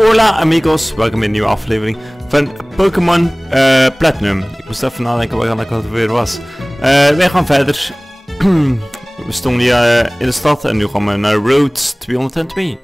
Hola amigos, welkom bij een nieuwe aflevering van Pokémon eh, Platinum. Ik moest even nadenken waar dat het weer was. Eh, wij gaan verder. we stonden hier eh, in de stad en nu gaan we naar Road 202.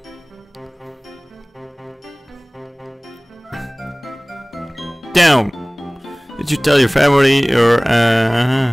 Damn! Did you tell your family or... Uh,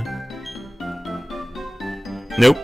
nope.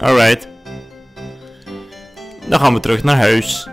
Alright. Dan gaan we terug naar huis.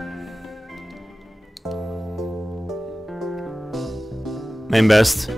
Mijn best.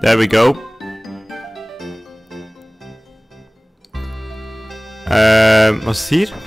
There we go. Uh, wat is het hier?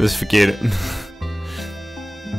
Dat is verkeerde.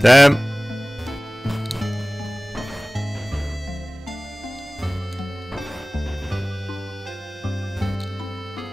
Damn.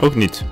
Ook niet.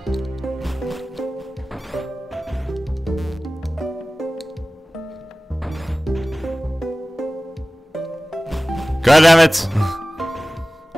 Goddammit!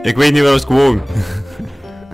Ik weet niet waar ik woon.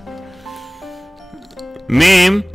Meme!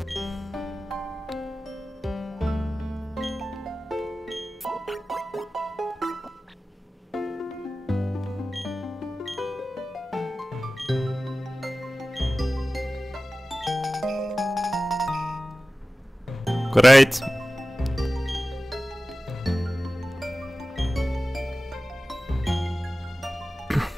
играете?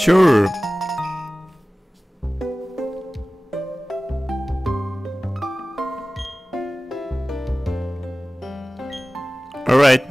Sure. Alright.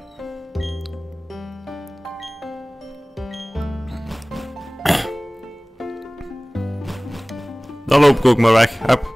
Dan loop ik ook maar weg. Hup.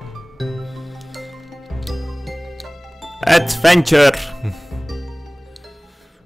Adventure.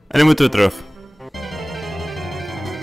En nu moeten we terug.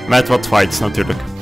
Met wat fights natuurlijk.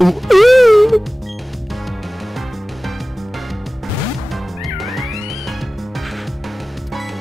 Oeh.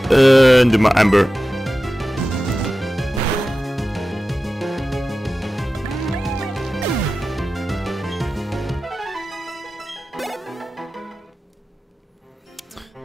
Eh, doe maar Amber.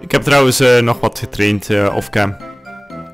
Ik heb trouwens uh, nog wat getraind uh, off-cam.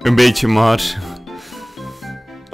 Een beetje maar.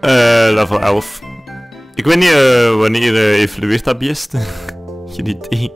Uh, level 11. Ik weet niet uh, wanneer uh, evolueert dat beest. Geen idee.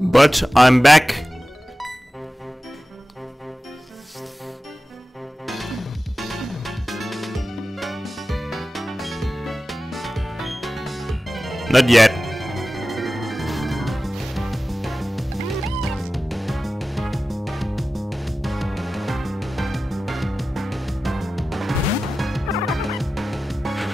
But I'm back. Not yet.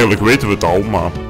Eigenlijk weten we het al, maar...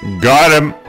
Got him.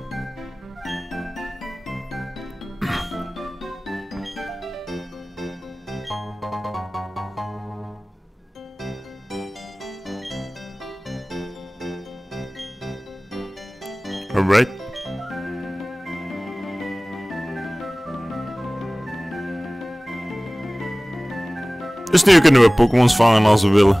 Dus nu kunnen we Pokémons vangen als we willen.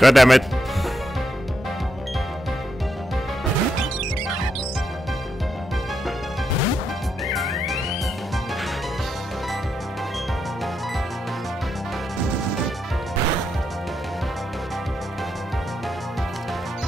Goddammit.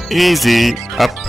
Easy. Up.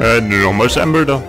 En nu nog maar dan.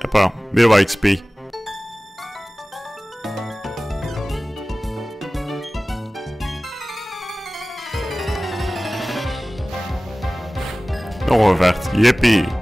Hoppa, weer wat XP. Nog een vecht, jippie.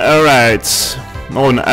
Alright. Nog een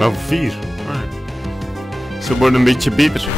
Nou, vier. Ze worden een beetje beter.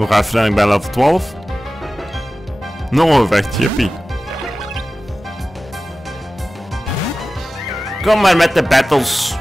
Nog even bij level 12. Nog een vecht, jippie. Kom maar met de battles.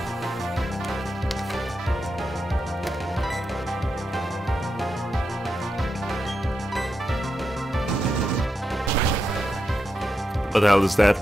What the hell is that?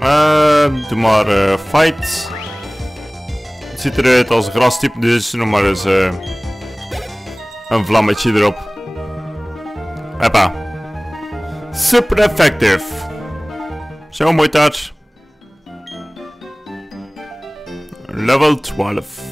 Ehm, doe maar eh, fight. Ziet eruit als grastype, dus nog maar eens eh, een vlammetje erop. Hoppa. Super effectief. Zo mooi touch. Level 12.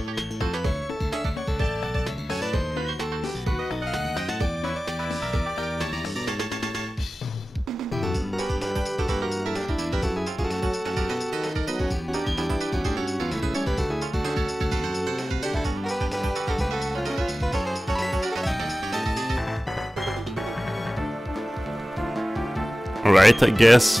I guess.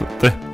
What the?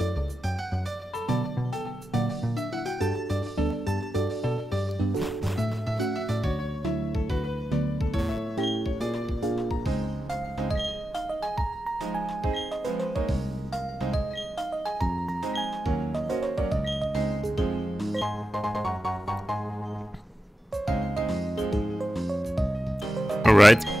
Alright.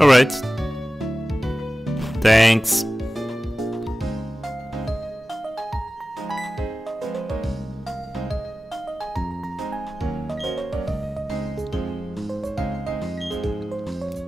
Alright. Thanks.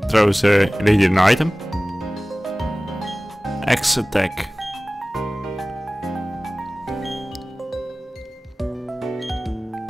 Trouwens, uh, ligt hier een item. X attack.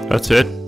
That's it.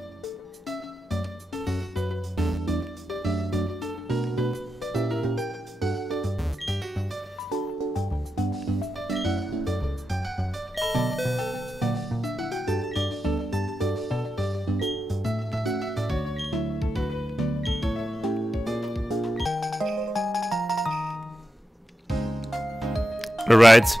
Alright,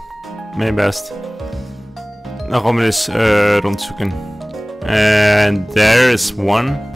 mijn best. Dan gaan we eens uh, rondzoeken. And there is one.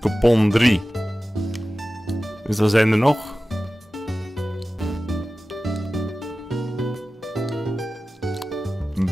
Coupon 3. Dus er zijn er nog.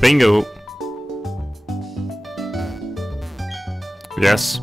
Bingo. Yes.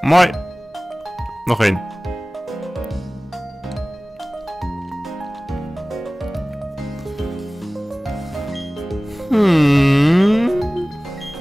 Mooi. Nog één. Hmm.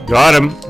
Got him.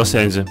Dat zijn ze.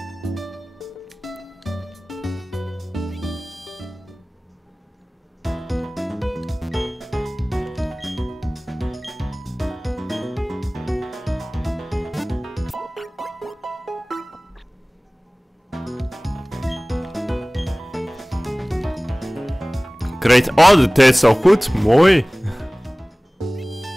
Oh, de tijd is goed. Mooi.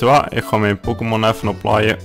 Weet? Ik ga mijn Pokémon even oplaaien.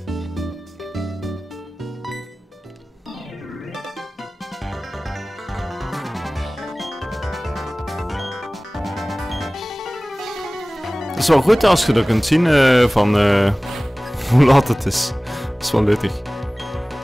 Het is wel goed als je dat kunt zien uh, van uh, hoe laat het is. Dat is wel nuttig.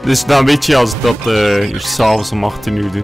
Dus dan weet je als dat uh, s'avonds om 18 uur doe.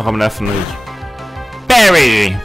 Dan gaan we even naar hier.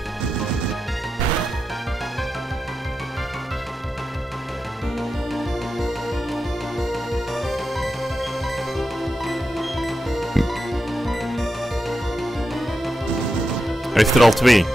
Hij heeft er al twee.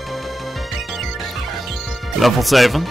Level 7.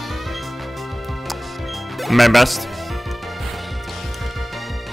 Mijn best.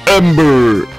Ember.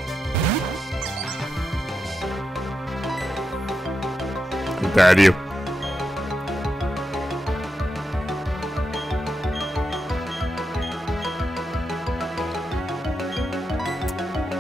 at you.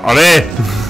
Allez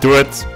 Do it.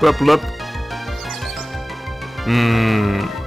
Blip, blip. Hmm.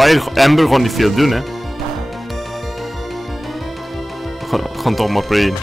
Fire Ember gewoon niet veel doen, hè. Gewoon toch maar prayen.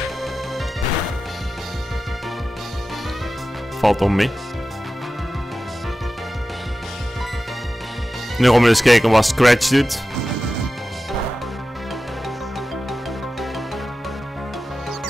Valt om mee. Nu gaan we eens kijken wat Scratch doet.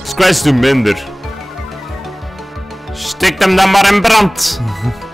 Scratch doet minder. Stik hem dan maar in brand.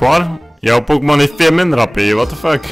waar? Jouw Pokémon heeft veel minder AP, what the fuck?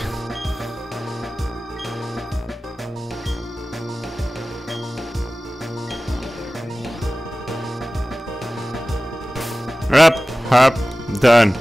Hup, hup, done.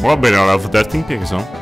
Wat ben je al over 13 keer zo?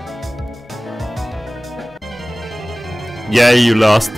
Yeah, you lost.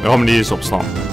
Dan gaan we die eens opslaan. Mooi.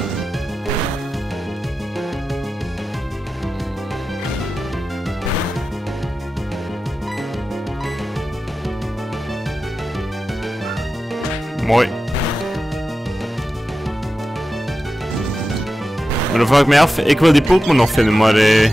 Dan vraag ik af, ik wil die Pokémon nog vinden, maar eh,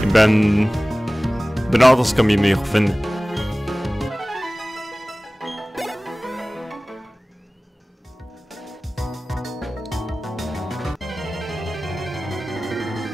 ik ben benauwd als ik hem hier mee ga vinden.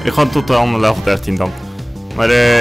Ik ga tot aan level 13 dan. Maar eh...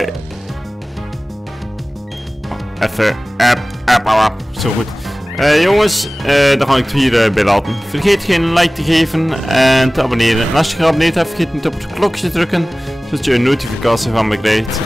Even... App, app, app, zo goed. Eh, jongens, uh, dan ga ik het hier uh, bij laten. Vergeet geen like te geven en te abonneren. En als je geabonneerd hebt, vergeet niet op het klokje te drukken. Zodat je een notificatie van me krijgt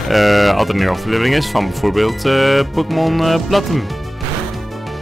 als er een nieuwe aflevering is van bijvoorbeeld Pokémon Platinum.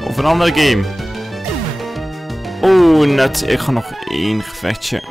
Of een andere game. Oh, net. Ik ga nog één gevechtje.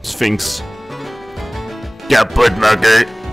Sphinx. Get put, Maggie.